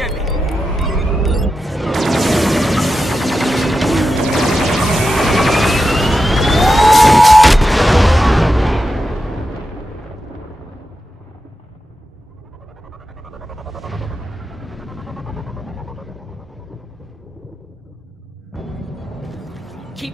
Keep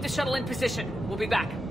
the shuttle in position. We'll be back.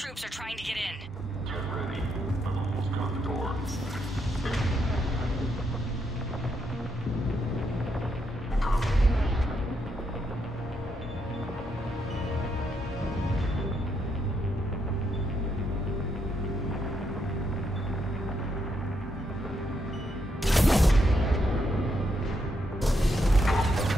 Troops are trying to get in. Get ready.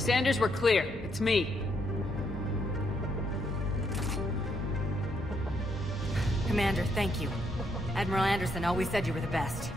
Sanders, we're clear. It's me. Commander, thank you. Admiral Anderson always said you were the best.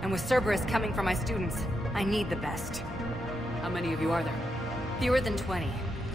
And with Cerberus coming for my students, I need the best. How many of you are there? Fewer than 20.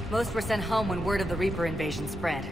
Most were sent home when word of the Reaper invasion spread.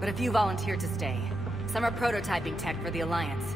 But a few volunteered to stay. Some are prototyping tech for the Alliance.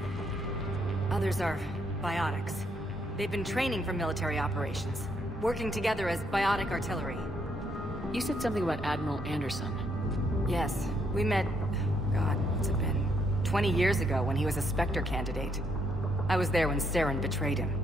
Others are biotics. They've been training for military operations, working together as biotic artillery. You said something about Admiral Anderson. Yes, we met... God, what's it been? 20 years ago when he was a Spectre candidate. I was there when Saren betrayed him.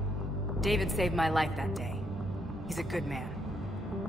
David saved my life that day. He's a good man.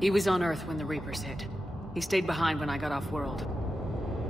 He was on Earth when the Reapers hit. He stayed behind when I got off world.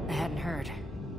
I hadn't heard.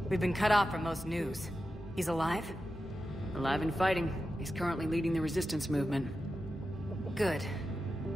We've been cut off from most news. He's alive? Alive and fighting. He's currently leading the resistance movement. Good.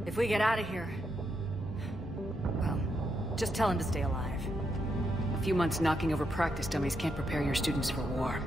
If we get out of here... Well, just tell him to stay alive. A few months knocking over practice dummies can't prepare your students for war.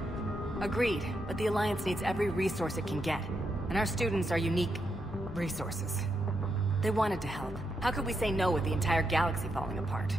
Agreed, but the Alliance needs every resource it can get. And our students are unique... resources. They wanted to help. How could we say no with the entire galaxy falling apart?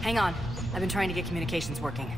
Hang on. I've been trying to get communications working.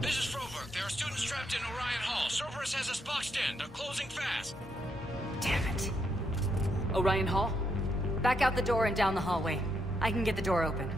This is Froberg. There are students trapped in Orion Hall. Cerberus has us boxed in. They're closing fast. Damn it. Orion Hall? Back out the door and down the hallway. I can get the door open.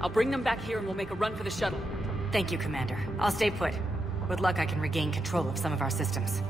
I'll bring them back here and we'll make a run for the shuttle. Thank you, Commander. I'll stay put. With luck, I can regain control of some of our systems.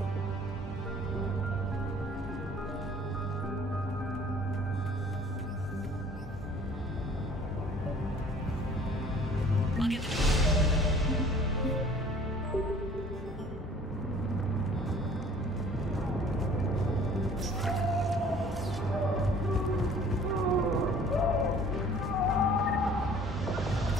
I'll get the She's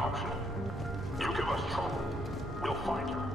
You give us trouble, we'll find her.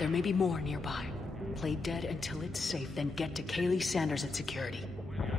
There may be more nearby. Play dead until it's safe, then get to Kahlee Sanders at security.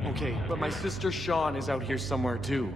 Okay, but my sister Sean is out here somewhere too.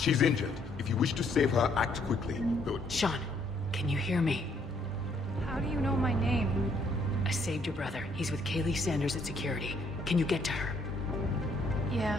She's injured. If you wish to save her, act quickly. Good. Sean, can you hear me? How do you know my name? I saved your brother. He's with Kahlee Sanders at security. Can you get to her? Yeah.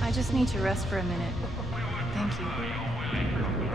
I just need to rest for a minute. Thank you.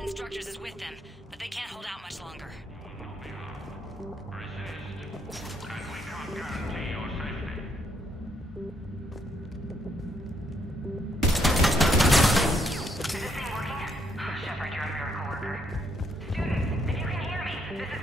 Instructors is with them, but they can't hold out much longer. Resist, and we can't guarantee your safety. Is this thing working? Shepard, you're a miracle worker. Students, if you can hear me, this is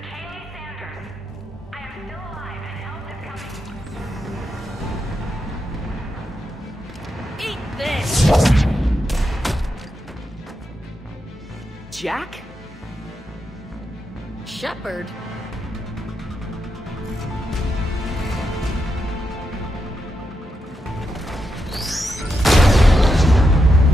Jack? Shepard?